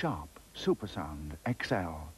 Sharp Supersound XL.